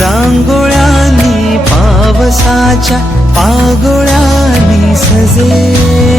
रांगोळ्यांनी पावसाच्या पागोळ्यांनी सजे.